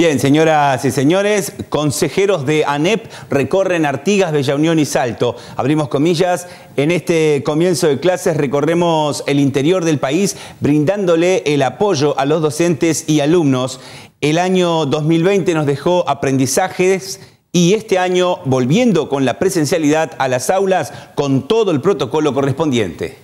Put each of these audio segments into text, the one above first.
Bien, señoras y señores, consejeros de ANEP recorren Artigas, Bella Unión y Salto. Abrimos comillas, en este comienzo de clases recorremos el interior del país brindándole el apoyo a los docentes y alumnos. El año 2020 nos dejó aprendizajes y este año volviendo con la presencialidad a las aulas con todo el protocolo correspondiente.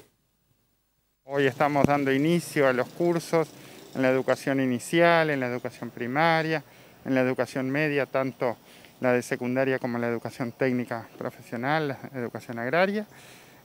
Hoy estamos dando inicio a los cursos en la educación inicial, en la educación primaria, en la educación media, tanto la de secundaria como la educación técnica profesional, la educación agraria.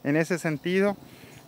En ese sentido,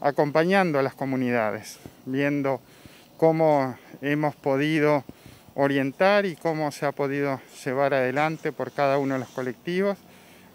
acompañando a las comunidades, viendo cómo hemos podido orientar y cómo se ha podido llevar adelante por cada uno de los colectivos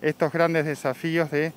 estos grandes desafíos de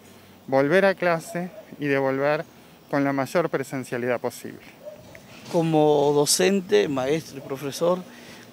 volver a clase y de volver con la mayor presencialidad posible como docente, maestro profesor,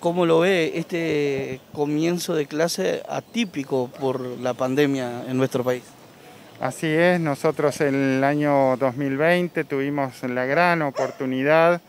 ¿cómo lo ve este comienzo de clase atípico por la pandemia en nuestro país? Así es, nosotros en el año 2020 tuvimos la gran oportunidad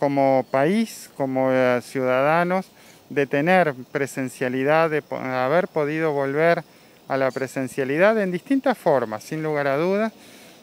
como país, como eh, ciudadanos, de tener presencialidad, de haber podido volver a la presencialidad en distintas formas, sin lugar a dudas,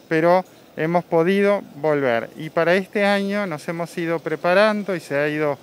pero hemos podido volver. Y para este año nos hemos ido preparando y se ha ido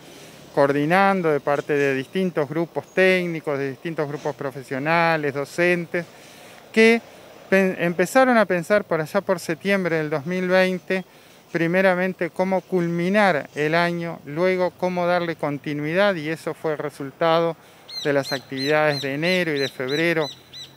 coordinando de parte de distintos grupos técnicos, de distintos grupos profesionales, docentes, que empezaron a pensar por allá por septiembre del 2020, primeramente cómo culminar el año, luego cómo darle continuidad y eso fue el resultado de las actividades de enero y de febrero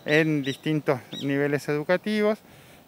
en distintos niveles educativos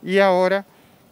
y ahora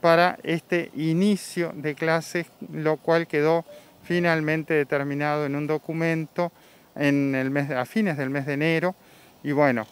para este inicio de clases, lo cual quedó finalmente determinado en un documento en el mes, a fines del mes de enero. Y bueno,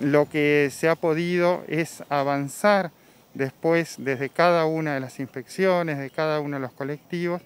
lo que se ha podido es avanzar después desde cada una de las inspecciones, de cada uno de los colectivos,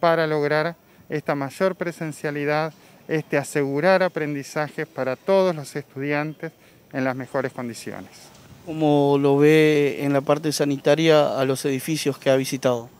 para lograr esta mayor presencialidad, este asegurar aprendizajes para todos los estudiantes en las mejores condiciones. ¿Cómo lo ve en la parte sanitaria a los edificios que ha visitado?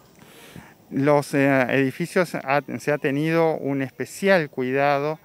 Los eh, edificios se ha tenido un especial cuidado,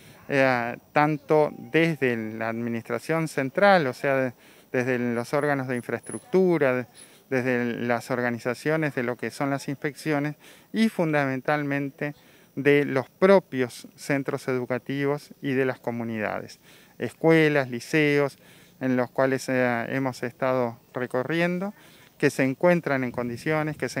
eh, tanto desde la administración central, o sea, desde los órganos de infraestructura, desde las organizaciones de lo que son las inspecciones y fundamentalmente de los propios centros educativos y de las comunidades, escuelas, liceos, en los cuales eh, hemos estado recorriendo, que se encuentran en condiciones, que se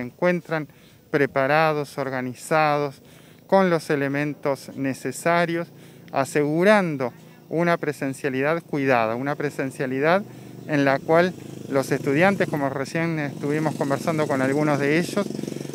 encuentran preparados, organizados, con los elementos necesarios, asegurando una presencialidad cuidada, una presencialidad en la cual los estudiantes, como recién estuvimos conversando con algunos de ellos,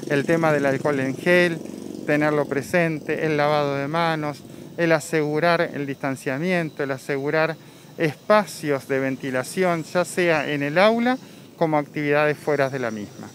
el tema del alcohol en gel, tenerlo presente, el lavado de manos, el asegurar el distanciamiento, el asegurar espacios de ventilación, ya sea en el aula como actividades fuera de la misma.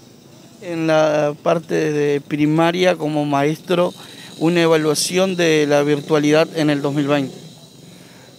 En la parte de primaria como maestro, una evaluación de la virtualidad en el 2020.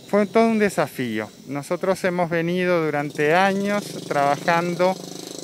Fue todo un desafío. Nosotros hemos venido durante años trabajando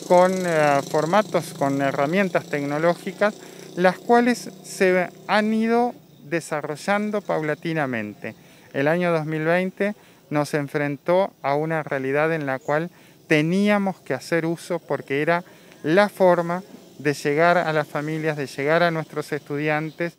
con eh, formatos, con herramientas tecnológicas, las cuales se han ido desarrollando paulatinamente. El año 2020 nos enfrentó a una realidad en la cual teníamos que hacer uso porque era la forma de llegar a las familias, de llegar a nuestros estudiantes